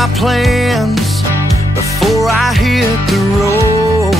my plans before I hit the road.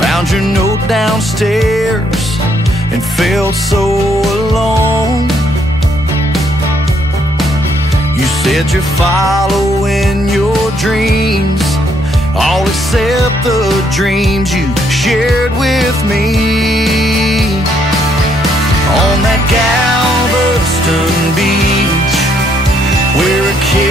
Found your note downstairs and felt so alone. You said you're following your dreams, all except the dreams you shared with me.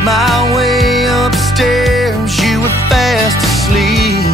Made my way upstairs, you were fast asleep.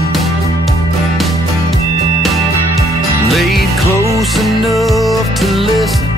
Laid close enough to listen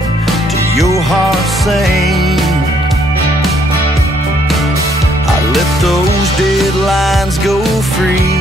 to your heart sing. I let those deadlines go free.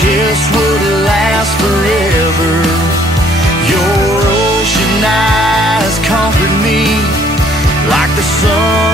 Kiss would last forever. Your ocean eyes conquered me like the sun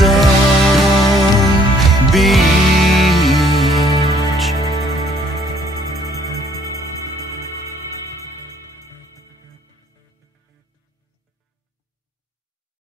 Galveston